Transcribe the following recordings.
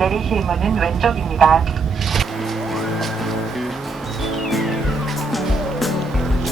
내리실 문은 왼쪽입니다.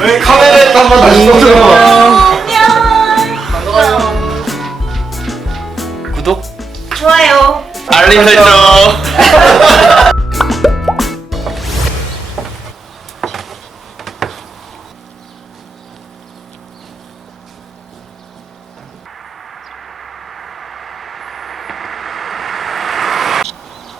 왜 카메라에 한번 다시 또 들어봐. 구독 좋아요. 알림 설정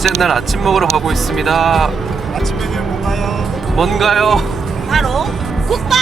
둘째 날 아침 먹으러 가고 있습니다 아침 메뉴 뭔가요? 뭔가요? 바로 국밥.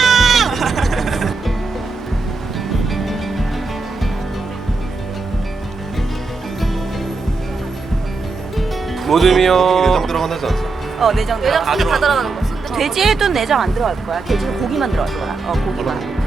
모듬이요 내장 들어간다지 않았어? 어 내장 들어. 다 들어가. 들어가는 거 순대 돼지에도 내장 안 들어갈 거야. 돼지는 고기만 들어갈 거야. 어 고기만.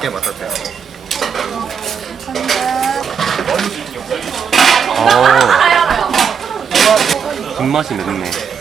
꽤 맡았대. 어 뒷맛이 맵네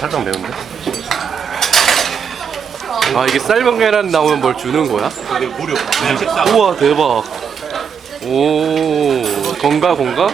살짝 매운데? 아 이게 삶은 계란 나오면 뭘 주는 거야? 무료. 우와 대박 오 건가 건가?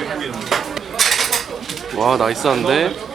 와 나이스한데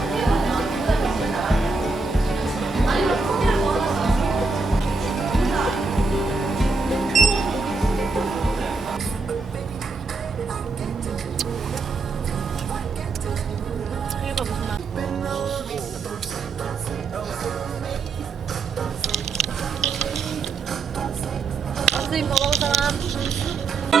선생님 먹어본 사람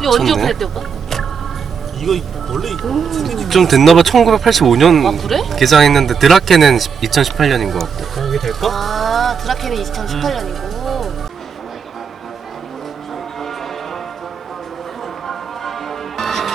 이거 언제 좋네. 오픈했대 오빠? 이거 원래 생긴 좀 됐나봐 1985년 아, 그래? 개장했는데 드라케는 2018년인 것 같고 그게 될까? 아 드라케는 2018년이고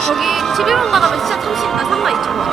거기 11번 가다면 진짜 30나 3만 2천 원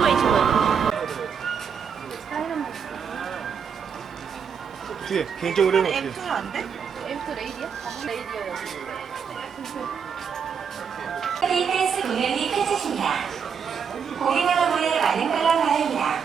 3만 2천 원 뒤에 개인적으로 해놓을게. M2는 안 돼? 엠프 레이디야? 레이디어요 KBS 공연이 펼쳐집니다. 고객 여러분의 많은 관람 바랍니다.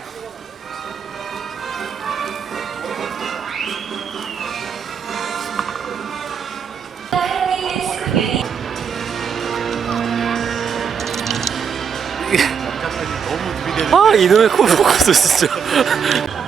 너무 들이대는. 아 이놈의 코브코스 진짜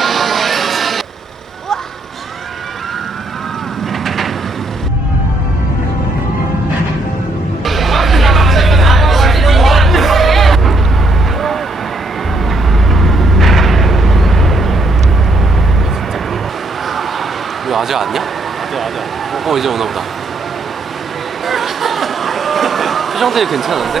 어 이제 오나 보다 표정들이 괜찮은데?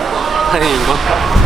다행인 건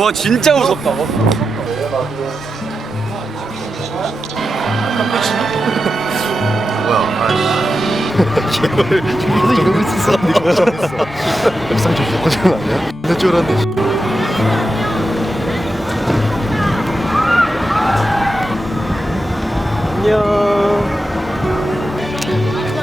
와 진짜 무섭다. 뭐야? 아이씨. 걔를 계속 이러고 있었어. 영상 좀 바꿔주면 안 돼요? 근데 줄 알았네.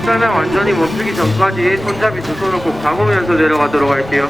차량 완전히 멈추기 전까지 손잡이 두 손을 꼭 잡으면서 내려가도록 할게요.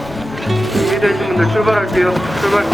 준비되신 분들 출발할게요. 출발.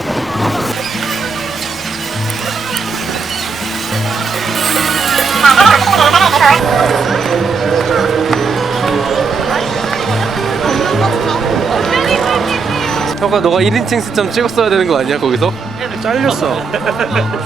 형아 너가 1인칭 시점 찍었어야 되는 거 아니야 거기서? 잘렸어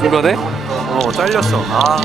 중간에? 어 잘렸어. 아.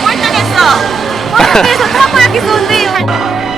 꼴등했어. 꼴등해서 타코야키 쏜대요.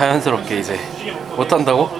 자연스럽게 이제 못한다고?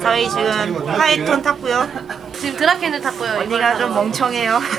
저희 지금 하이톤 탔고요. 지금 드라켄을 탔고요. 언니가 좀 멍청해요.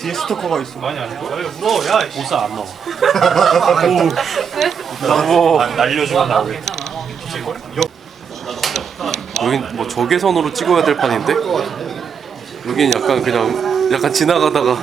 뒤에 스토커가 있어. 많이 안 해. 무서워. 야, 보스 안 먹어. 오 날려주면 나오게. 여긴 뭐 적외선으로 찍어야 될 판인데? 여긴 약간 그냥 약간 지나가다가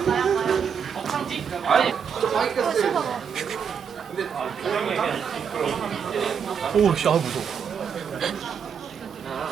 오, 씨, 아 무서워.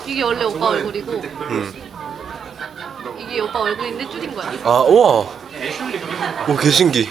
이게 원래 오빠 얼굴이고 이게 오빠 얼굴인데 줄인 거야. 아 우와 오 개신기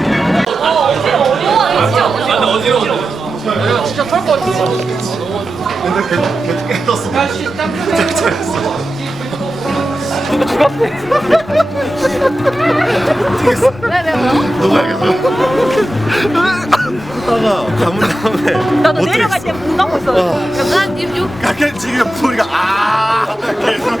하다가 가문 다음에 나도 내려갈 때 있어. 약간 입 가게 지금 소리가 아 계속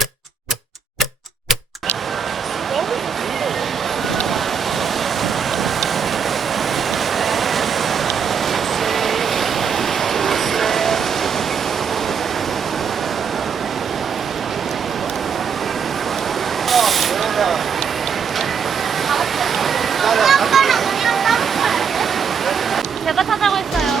제가 타자고 했어요.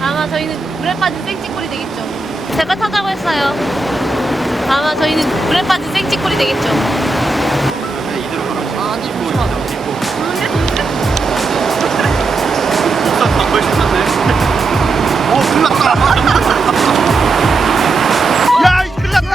아마 저희는 물에 빠진 생찌꼴이 되겠죠. 제가 타자고 했어요. 아마 저희는 물에 빠진 생찌꼴이 되겠죠. 아니, 좋아. 야, 이 큰일 났다!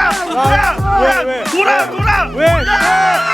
야! 야! 왜? 돌아! 돌아! 왜? 야!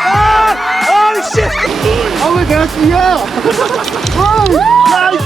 아! 아, 씨! 아, 왜 내가? 야, 이 큰일 났다! 야!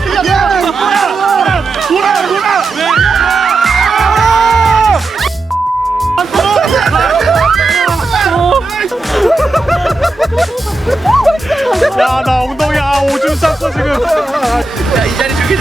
줄 쌌어 지금. 야 이 자리 주기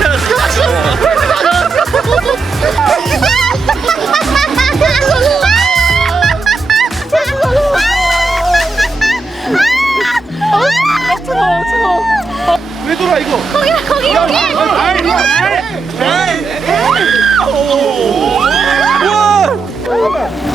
왜 돌아 이거? 거기 거기 여기.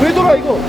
왜 돌아 이거?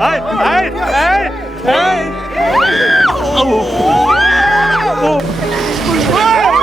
아이 아이 아이 아이.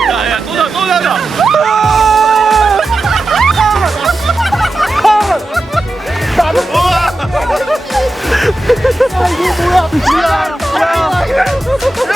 야야 또나 또 나다.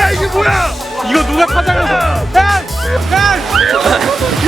야 이게 뭐야? 이거 누가 파장해서? 야!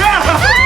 야!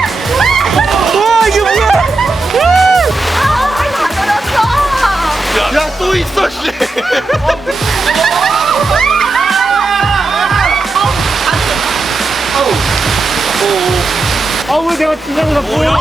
진상을 잡고? 야,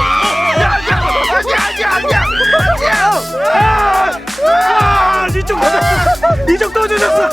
야. 아, 아, 이쪽 맞았어. 이쪽 떠주셨어.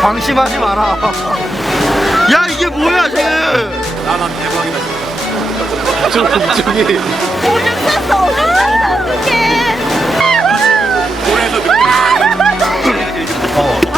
방심하지 마라. 야 이게 뭐야 지금? 나나 대박이다. 저 공중이 오줌 쌌어. 오줌 쌌어. 어떡해. 올해서 느끼는 아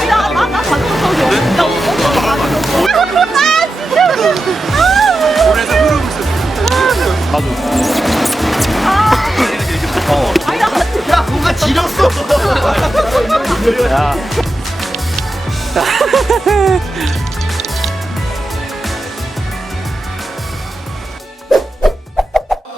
아.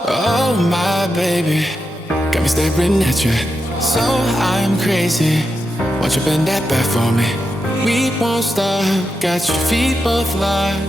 Oh my baby, got me staring at you. So I'm crazy. Won't you bend that back for me? We won't stop. Got your feet both locked.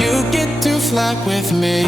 You get to fly with me.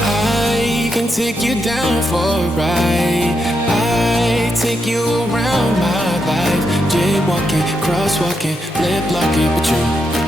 I can take you down for a ride. I take you around my life. Jaywalking, crosswalking, lip locking, but you.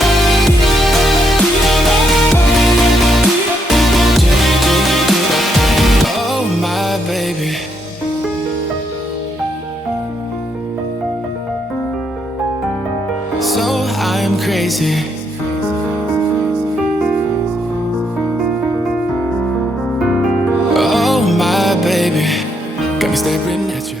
Me staring at you.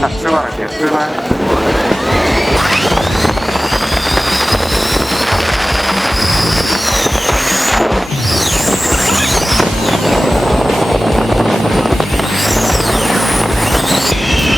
자, 출발할게요. 출발.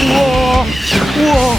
우와.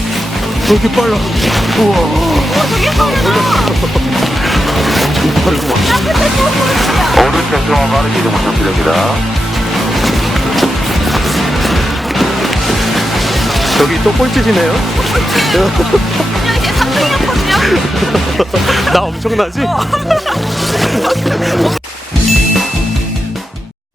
왜 이렇게 빨라? 오른쪽 중앙 빠르게 이동 부탁드립니다. 저기 또 꼴찌시네요. 그냥 이제 3등이었거든요. 나 엄청나지?